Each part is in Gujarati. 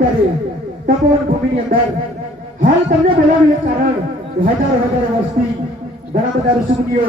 અત્યારે તપોવન ભૂમિની અંદર. હાલ તમને બોલાવ્યું એક કારણ હજારો હજારો વર્ષથી ઘણા બધા ઋષિમુનિઓ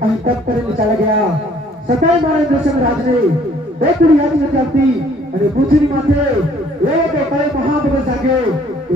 અહીં તપ કરીને ચાલ્યા ગયા. સતાય મારા દર્શન રાજને બે પૂરી યાદ નથી આવતી અને પૃથ્વી માથે તો કઈ મહાભગત જાગ્યો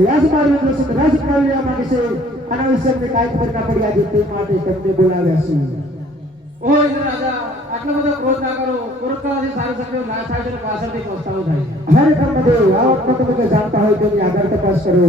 યાદ મારું દર્શન રસ કરાવી માંગે છે. આના વિશે અમને કાંઈ ખબર ના પડી. આજે તે માટે તમને બોલાવ્યા છે ઓય રાજા આટલો બધો ક્રોધ ના કરો ક્રોધ કરવાથી સારી ના થાય તો પાછળથી પસ્તાવો થાય હરે બ્રહ્મદેવ આ વખતે તમે જાણતા હોય તો આગળ તપાસ કરો.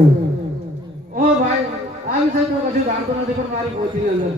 ઓ ભાઈ આ વિષય તો કશું જાણતો નથી પણ મારી ગોતી અંદર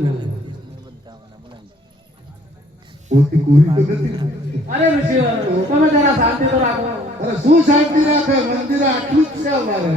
પોતી પૂરી તો નથી. અરે ઋષિઓ તમે જરા શાંતિ તો રાખો. અરે શું શાંતિ રાખે? મંદિર આટલું જ છે અમારે.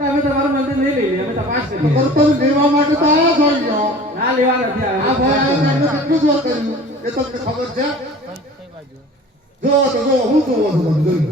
અમે તમારું મંદિર નહીં અમે તપાસ કરીએ. લેવા માટે તો આયા છો ના લેવા નથી આ ભાઈ આવ્યા કેટલું જોર કર્યું? એ તમને ખબર છે? જો તો જો હું જોવો છો તમે જોઈ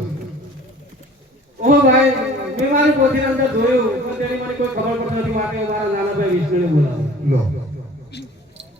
ઓહો ભાઈ મેં મારી પોથીની અંદર જોયું પણ તેની મને કોઈ ખબર પડતી નથી માટે મારા નાના ભાઈ વિષ્ણુને બોલાવ્યો લો.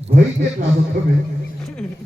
ભાઈ કેટલા છો તમે?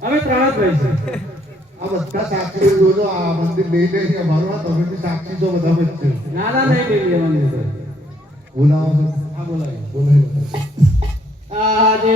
અમે ત્રણ ભાઈ છે આ બધા સાક્ષી જોજો આ મંદિર લઈ લે છે અમારું આ તમે બી સાક્ષી છો બધા વચ્ચે નાના નહીં લઈ લેવાની બોલાવો હા બોલાવી. બોલાવી આજે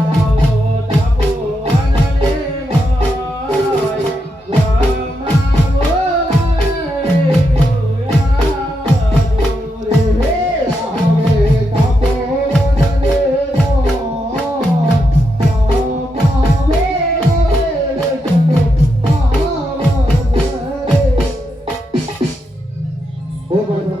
ઓ બ્રહ્મદેવ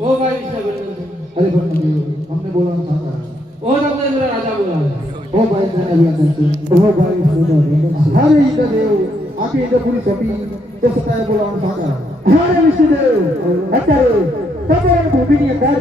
ઓ ભાઈ વિષ્ણુ બોલાવે અરે બ્રહ્મદેવ અમને બોલાવવાનું સાંભળો ઓ તમને ઇન્દ્ર રાજા બોલાવે ઓ ભાઈ તને અભિનંદન છે ઓ ભાઈ વિષ્ણુદેવ હરે ઇન્દ્રદેવ આખી ઇન્દ્રપુરી છપી તે સતાએ બોલાવવાનું સાંભળો હરે વિષ્ણુદેવ અત્યારે તપોવન ભૂમિની અંદર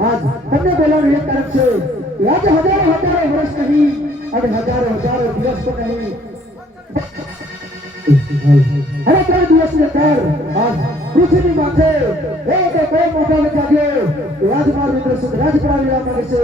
આજ તમને બોલાવવાનું એક કારણ છે આજે હજારો હજારો વર્ષ નહીં. અને હજારો હજારો દિવસ પણ નહીં. હવે ત્રણ દિવસની અંદર પૃથ્વીની માથે એક કોઈ મોટા જાગ્યો રાજમાર્ગ મિત્ર સુખ રાજ પડાવી લેવા માંગે છે.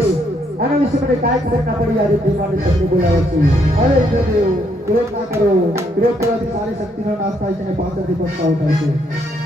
આના વિશે મને કાંઈ ખબર ના પડી, આજે તે માટે તમને બોલાવે છે. અરે ઇન્દ્રદેવ ક્રોધ ના કરો. ક્રોધ કરવાથી સારી શક્તિનો નાશ થાય છે અને પાછળથી પસ્તાવો થાય છે.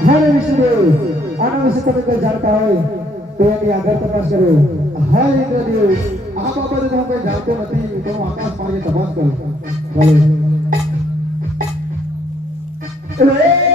હરે વિષ્ણુદેવ આના વિશે તમે કંઈ જાણતા હોય, તો એની આગળ તપાસ કરો. હરે ઇન્દ્રદેવ આ બાબતે હું કંઈ જાણતો નથી, તો હું આકાશ માર્ગે તપાસ કરું. そ。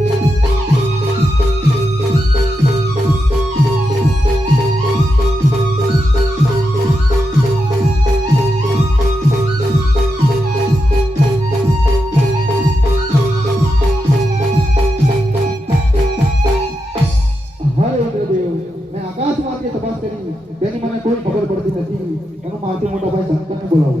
આકાશમાંથી તપાસ કરી તેની મને કોઈ ખબર પડતી નથી. એનો માથે મોટા ભાઈ શંકરને બોલાવો.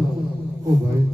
ઓ ભાઈ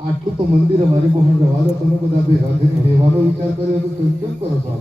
આટલું તો મંદિર અમારી બહાર રવા દો. તમે બધા ભેગા થઈને રહેવાનો વિચાર કર્યો તો કેમ કેમ કરો છો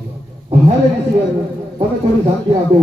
ભારે નથી તમે થોડી શાંતિ આપો.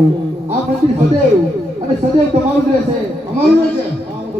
આ મંદિર સદૈવ અને સદૈવ તમારું જ રહેશે. અમારું રહેશે? હું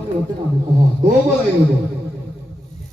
તો બોલાવી લો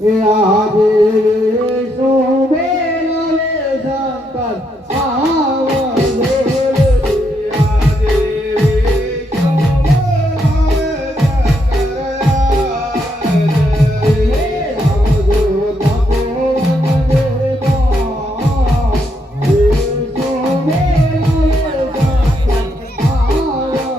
એ આ શોભે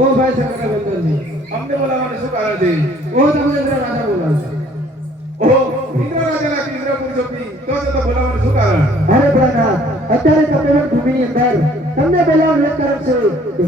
ઓ ભાઈ શંકર બંધનજી અમને બોલાવવાનું શું કારણ છે? ઓ ધર્મેન્દ્ર રાજા બોલાવે છે. ઓહો ઇન્દ્ર રાજાના કે ઇન્દ્રપુરી ચોકી તો તો બોલાવવાનું શું કારણ? અરે પ્રહલાદ અત્યારે તપોવન ભૂમિની અંદર તમને બોલાવવાનું એક કારણ છે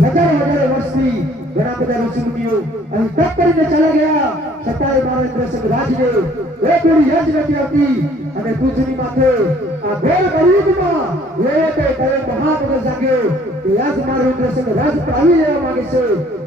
હજારો હજારો વર્ષથી ઘણા બધા ઋષિમુનિઓ અહીં તપ કરીને ચાલ્યા ગયા. છતાંય ઇન્દ્રસંગ રાજને એ કોળી યજ નથી આવતી. અને પૃથ્વી માથે આ ઘોર કળિયુગમાં એ તે કયો મહાપગર જાગ્યો કે યજ મારો ઇન્દ્રસંગ રાજ પાવી લેવા માંગે છે.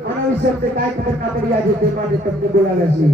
આના વિશે અમને કાંઈ ખબર ના પડી. આજે તે માટે તમને બોલાવ્યા છે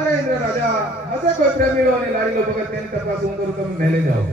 અરે ઇન્દ્ર રાજા હશે કોઈ પ્રેમીઓ અને લાડીલો ભગત તેની તપાસ હું કરું તમે મેલે જાઓ.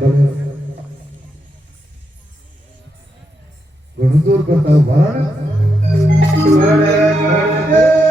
ઘણું દૂર કરતા ઊભા Happy birthday.